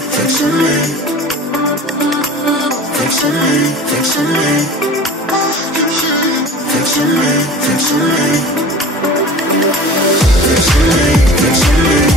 Session. me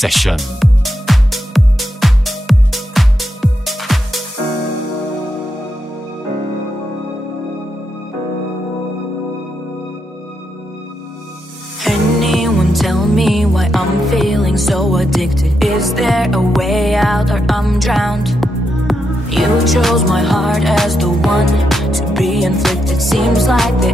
session.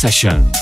Session.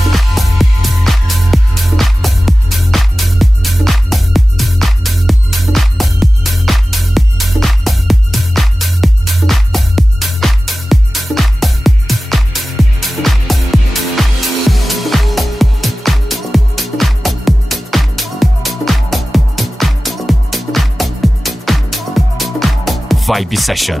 Vibe Session.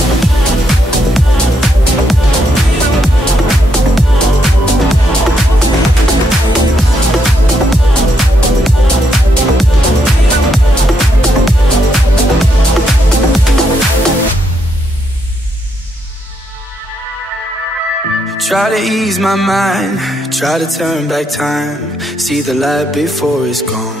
My mind. Try to turn back time. See the light before it's gone.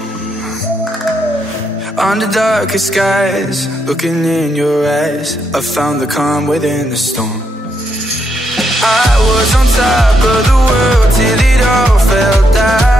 Under darkest skies, looking in your eyes, I found the calm within the storm. I was on top of the world till it all fell down.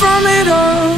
From it all,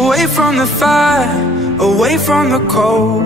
away from the fire, away from the cold.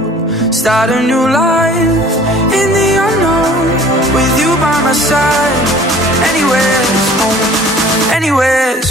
Start a new life in the unknown, with you by my side. Anywhere's home, anywhere's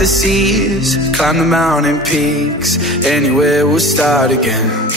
the seas, climb the mountain peaks, anywhere we'll start again.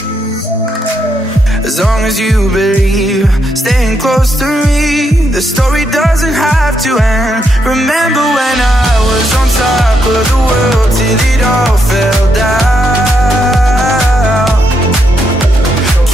As long as you believe, staying close to me, the story doesn't have to end. Remember when I was on top of the world till it all fell down.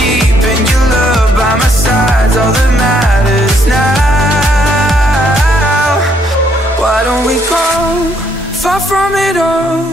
Keeping your love by my side, all that from it all,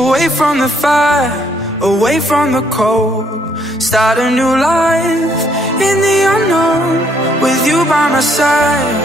away from the fire, away from the cold. Start a new life in the unknown, with you by my side.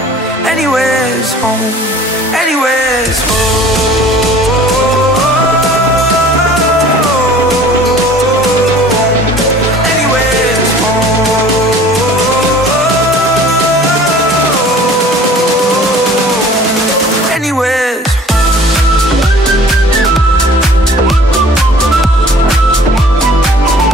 Anywhere's home, anywhere's home.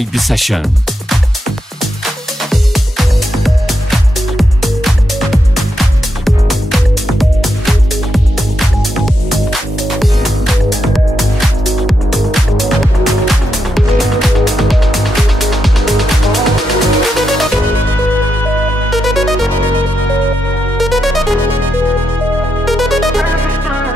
Vibe Session.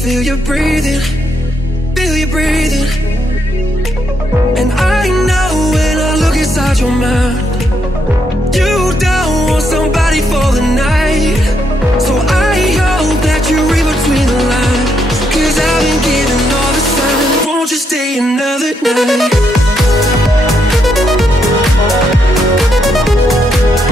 feel you breathing.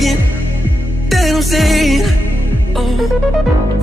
saying, that I'm saying. Oh,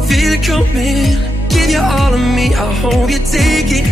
feel it coming. Give you all of me. I hope you take it.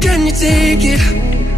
Can you take it?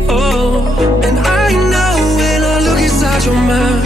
Oh, and I know when I look inside your mind,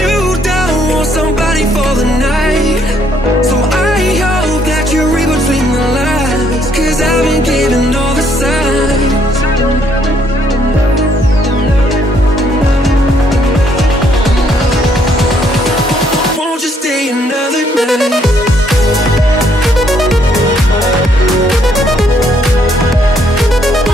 you don't want somebody for the night. So I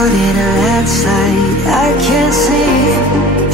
out in a landslide. I can't sleep,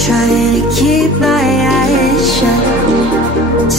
trying to keep my eyes shut.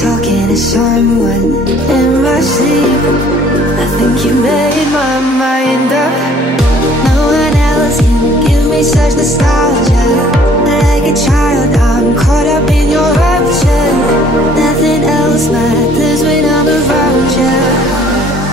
Talking to someone in my sleep. I think you made my mind up. No one else can give me such nostalgia. Like a child, I'm caught up in your rapture. Nothing else matters when I'm around you.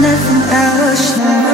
Nothing else. Now.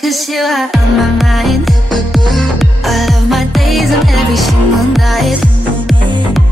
Cause you are on my mind losing every single night.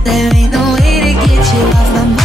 There ain't no way to get you off my mind.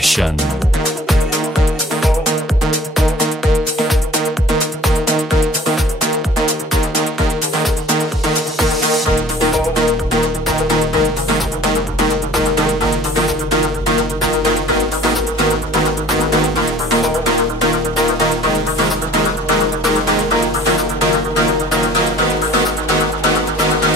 session.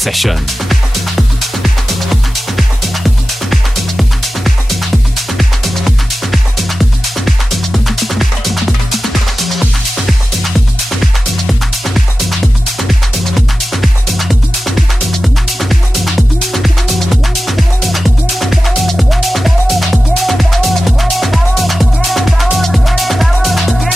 Session.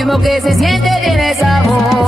ritmo que se siente tiene sabor.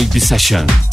Vibe Session.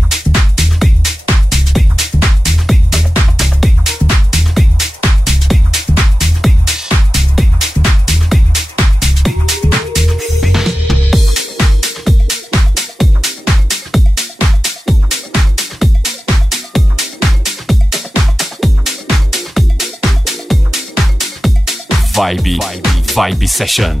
Session.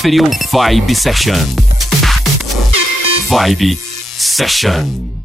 Conferiu Vibe Session. Vibe Session.